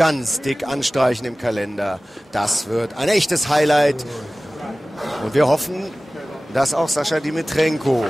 ganz dick anstreichen im Kalender. Das wird ein echtes Highlight. Und wir hoffen, dass auch Sascha Dimitrenko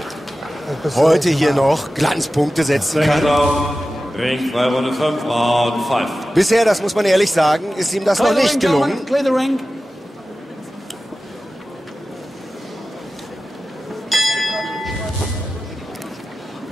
heute hier noch Glanzpunkte setzen kann. Ring, frei Runde 5, Round 5. Bisher, das muss man ehrlich sagen, ist ihm das noch nicht gelungen.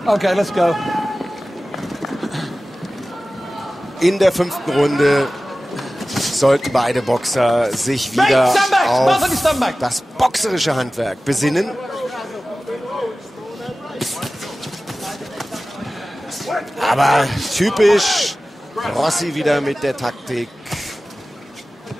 Okay, let's go. In der fünften Runde sollten beide Boxer sich wieder auf das boxerische Handwerk besinnen. Aber typisch Rossi wieder mit der Taktik.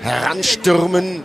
Heranstürmen.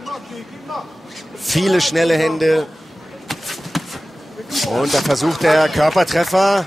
Viele schnelle Hände. Und da versucht der Körpertreffer,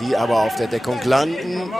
die aber auf der Deckung landen.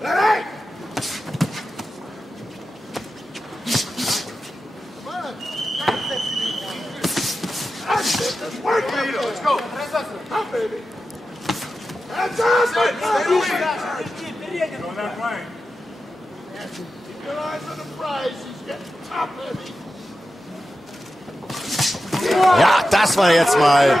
Ja, das war jetzt mal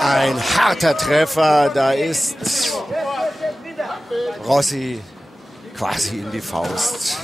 ein harter Treffer. Da ist Rossi quasi in die Faust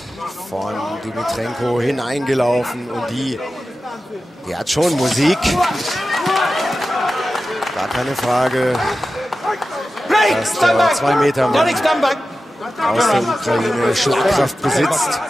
von Dimitrenko hineingelaufen und die, die hat schon Musik. Gar keine Frage, dass der back. zwei Meter Mann aus der Ukraine Schlagkraft besitzt.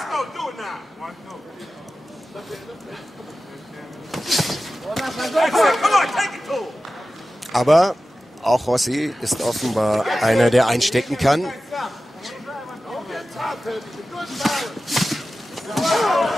Aber auch Rossi ist offenbar einer, der einstecken kann.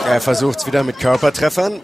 Er versucht es wieder mit Körpertreffern.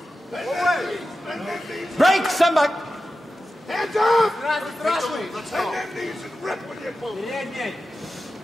Break, back.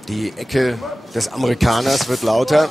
Die Ecke des Amerikaners wird lauter.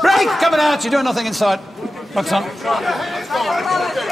Break, coming out. You're doing nothing inside.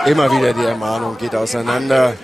Immer wieder die Ermahnung geht auseinander.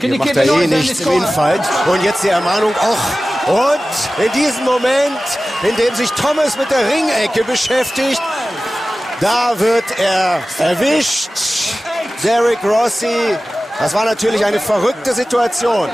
Hier macht er eh nichts im? Infight. Und jetzt die Ermahnung auch. Und in diesem Moment, in dem sich Thomas mit der Ringecke beschäftigt, da wird er erwischt. Derek Rossi. Das war natürlich eine verrückte Situation.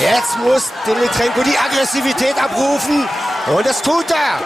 Jetzt muss Dimitrenko die Aggressivität abrufen. Und das tut er.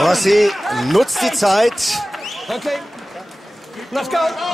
Rossi nutzt die Zeit.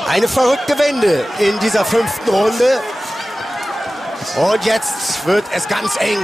Eine verrückte Wende in dieser fünften Runde. Und jetzt wird es ganz eng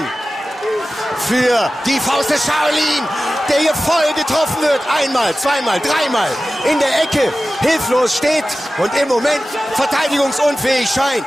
für die Faust des Shaolin, der hier voll getroffen wird. Einmal, zweimal, dreimal in der Ecke, hilflos steht und im Moment verteidigungsunfähig scheint.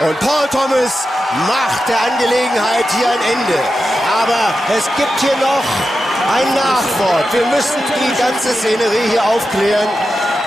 Und Paul Thomas macht der Angelegenheit hier ein Ende. Aber es gibt hier noch ein Nachwort. Wir müssen die ganze Szenerie hier aufklären.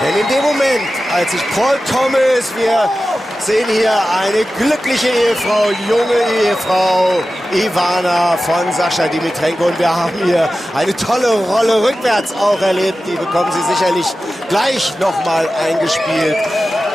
Denn in dem Moment, als sich Paul Thomas, wir sehen hier eine glückliche Ehefrau, junge Ehefrau, Ivana von Sascha Dimitrenko. Und wir haben hier eine tolle Rolle rückwärts auch erlebt. Die bekommen Sie sicherlich gleich nochmal eingespielt.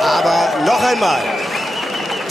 Aber noch einmal,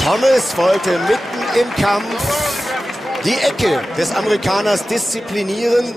Thomas wollte mitten im Kampf die Ecke des Amerikaners disziplinieren.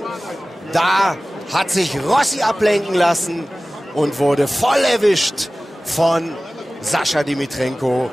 Da hat sich Rossi ablenken lassen und wurde voll erwischt von Sascha Dimitrenko.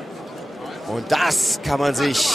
Und das kann man sich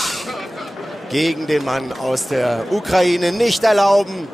gegen den Mann aus der Ukraine nicht erlauben.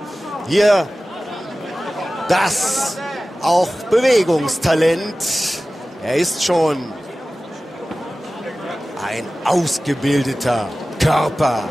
Hier das auch Bewegungstalent. Er ist schon ein ausgebildeter Körper.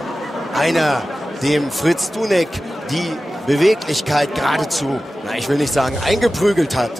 Einer, dem Fritz Dunek die Beweglichkeit geradezu, na, ich will nicht sagen, eingeprügelt hat.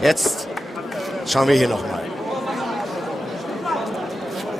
Jetzt schauen wir hier nochmal.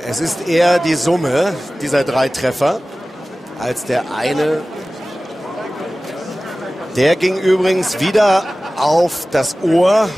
Es ist eher die Summe dieser drei Treffer als der eine. Der ging übrigens wieder auf das Ohr.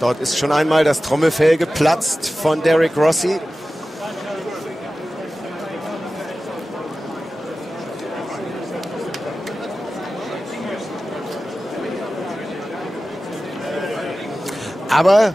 Dort ist schon einmal das Trommelfell geplatzt von Derek Rossi. Aber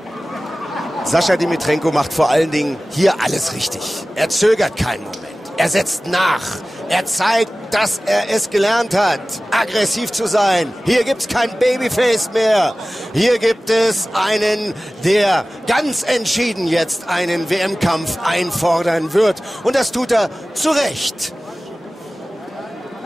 Sascha Dimitrenko macht vor allen Dingen hier alles richtig. Er zögert keinen Moment. Er setzt nach. Er zeigt, dass er es gelernt hat, aggressiv zu sein. Hier gibt es kein Babyface mehr. Hier gibt es einen, der ganz entschieden jetzt einen WM-Kampf einfordern wird. Und das tut er zu Recht.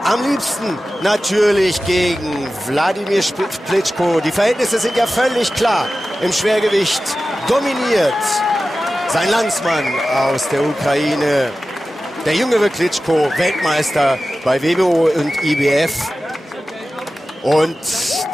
Am liebsten natürlich gegen Wladimir Klitschko. Die Verhältnisse sind ja völlig klar. Im Schwergewicht dominiert sein Landsmann aus der Ukraine der jüngere Klitschko, Weltmeister bei WBO und IBF. Und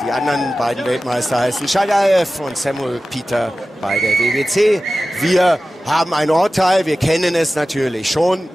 die anderen beiden Weltmeister heißen Shadaev und Samuel Peter bei der WBC. Wir haben ein Urteil, wir kennen es natürlich schon,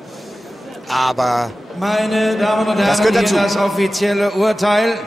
aber meine Damen und Herren, das, hier das offizielle Urteil.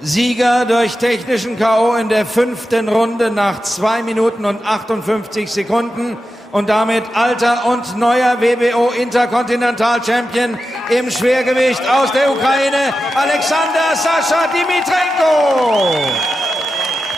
Sieger durch technischen K.O. in der fünften Runde nach zwei Minuten und 58 Sekunden und damit alter und neuer WBO Interkontinental Champion im Schwergewicht aus der Ukraine, Alexander Sascha Dimitrenko.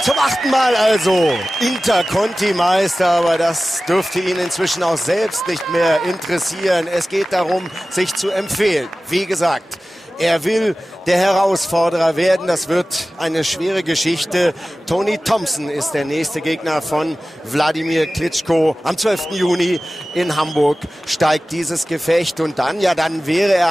Zum achten Mal also Interconti-Meister, aber das dürfte ihn inzwischen auch selbst nicht mehr interessieren. Es geht darum, sich zu empfehlen. Wie gesagt, er will der Herausforderer werden. Das wird eine schwere Geschichte. Tony Thompson ist der nächste Gegner von Wladimir Klitschko. Am 12. Juni in Hamburg steigt dieses Gefecht und dann, ja, dann wäre er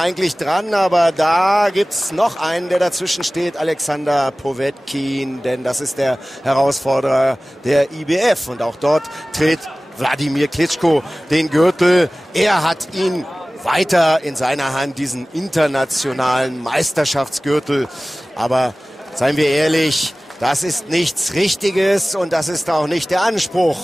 eigentlich dran, aber da gibt's noch einen, der dazwischen steht, Alexander Povetkin, denn das ist der Herausforderer der IBF und auch dort tritt Wladimir Klitschko den Gürtel. Er hat ihn weiter in seiner Hand diesen internationalen Meisterschaftsgürtel. Aber seien wir ehrlich, das ist nichts Richtiges und das ist auch nicht der Anspruch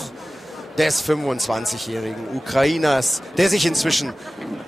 des 25-jährigen Ukrainers, der sich inzwischen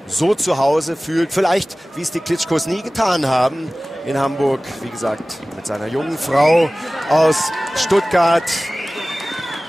so zu Hause fühlt, vielleicht wie es die Klitschkos nie getan haben, in Hamburg, wie gesagt, mit seiner jungen Frau aus Stuttgart.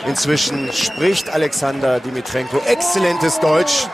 Inzwischen spricht Alexander Dimitrenko exzellentes Deutsch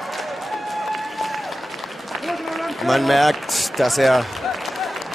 man merkt, dass er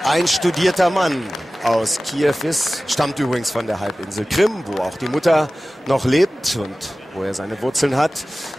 ein studierter Mann aus Kiew ist, stammt übrigens von der Halbinsel Krim, wo auch die Mutter noch lebt und wo er seine Wurzeln hat.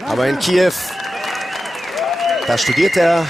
Aber in Kiew, da studiert er,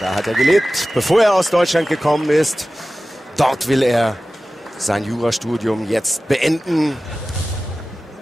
da hat er gelebt, bevor er aus Deutschland gekommen ist. Dort will er sein Jurastudium jetzt beenden,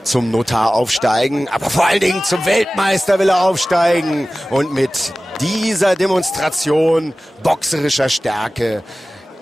zum Notar aufsteigen, aber vor allen Dingen zum Weltmeister will er aufsteigen und mit dieser Demonstration boxerischer Stärke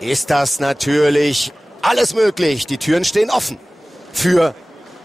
ist das natürlich alles möglich. Die Türen stehen offen für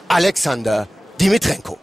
Alexander Dimitrenko.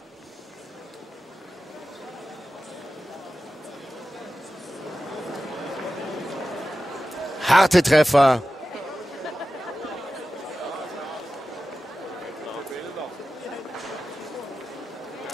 Harte Treffer.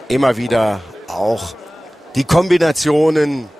Immer wieder auch die Kombinationen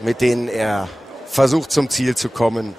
mit denen er versucht zum Ziel zu kommen.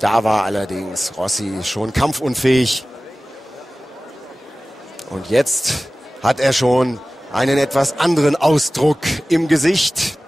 Da war allerdings Rossi schon kampfunfähig. Und jetzt hat er schon einen etwas anderen Ausdruck im Gesicht.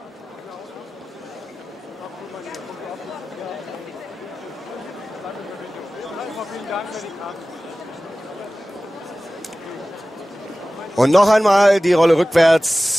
Und noch einmal die Rolle rückwärts.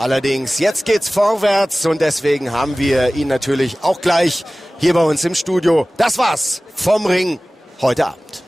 Allerdings, jetzt geht's vorwärts und deswegen haben wir ihn natürlich auch gleich hier bei uns im Studio. Das war's vom Ring heute Abend.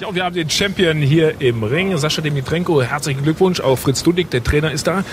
Ja, wir haben den Champion hier im Ring, Sascha Dimitrenko. Herzlichen Glückwunsch, auch Fritz Dudig, der Trainer ist da.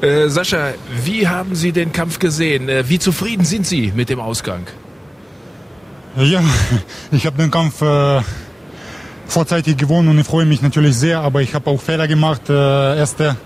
Äh, Sascha, wie haben Sie den Kampf gesehen? Äh, wie zufrieden sind Sie mit dem Ausgang? Ja, ich habe den Kampf äh, vorzeitig gewonnen und ich freue mich natürlich sehr, aber ich habe auch Fehler gemacht. Äh, erste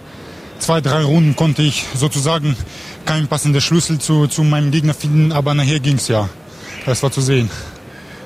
zwei, drei Runden konnte ich sozusagen keinen passenden Schlüssel zu, zu meinem Gegner finden, aber nachher ging es ja. Das war zu sehen.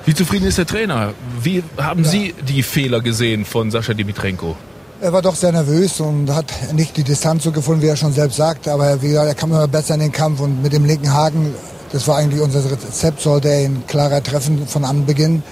Wie zufrieden ist der Trainer? Wie haben ja. Sie die Fehler gesehen von Sascha Dimitrenko? Er war doch sehr nervös und hat nicht die Distanz so gefunden, wie er schon selbst sagt. Aber wie gesagt, er kam immer besser in den Kampf und mit dem linken Haken, das war eigentlich unser Rezept, sollte er ihn klarer treffen von Anbeginn.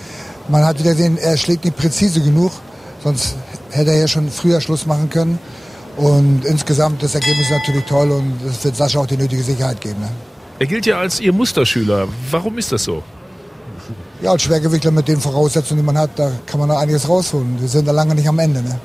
Man hat wieder gesehen, er schlägt nicht präzise genug, sonst hätte er ja schon früher Schluss machen können. Und insgesamt das Ergebnis ist natürlich toll und das wird Sascha auch die nötige Sicherheit geben. Ne? Er gilt ja als Ihr Musterschüler. Warum ist das so? Ja, als Schwergewichtler mit den Voraussetzungen, die man hat, da kann man noch einiges rausholen. Wir sind da lange nicht am Ende. Ne?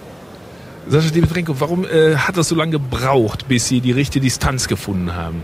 Sascha Dimitrenko, warum äh, hat das so lange gebraucht, bis Sie die richtige Distanz gefunden haben?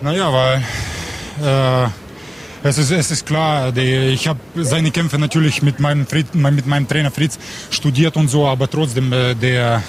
Naja, weil äh, es, ist, es ist klar, ich habe seine Kämpfe natürlich mit meinem, Fried, mit meinem Trainer Fritz studiert und so, aber trotzdem, äh, der,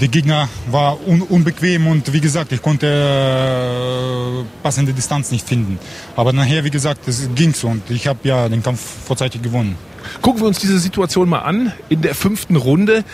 der Gegner war un, unbequem und wie gesagt, ich konnte äh, passende Distanz nicht finden. Aber nachher, wie gesagt, es ging so und ich habe ja den Kampf vorzeitig gewonnen. Gucken wir uns diese Situation mal an. In der fünften Runde.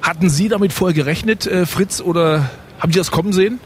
Hatten Sie damit vorher gerechnet, äh, Fritz, oder haben Sie das kommen sehen?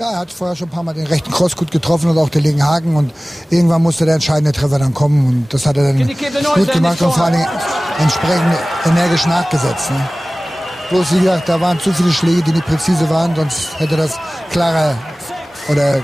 Ja, er hat vorher schon ein paar Mal den rechten Cross gut getroffen und auch den linken Haken und irgendwann musste der entscheidende Treffer dann kommen und das hat er dann gut gemacht und vor allem entsprechend energisch nachgesetzt. Ne? Bloß wie gesagt, da waren zu viele Schläge, die nicht präzise waren, sonst hätte das klarer oder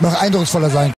noch eindrucksvoller sein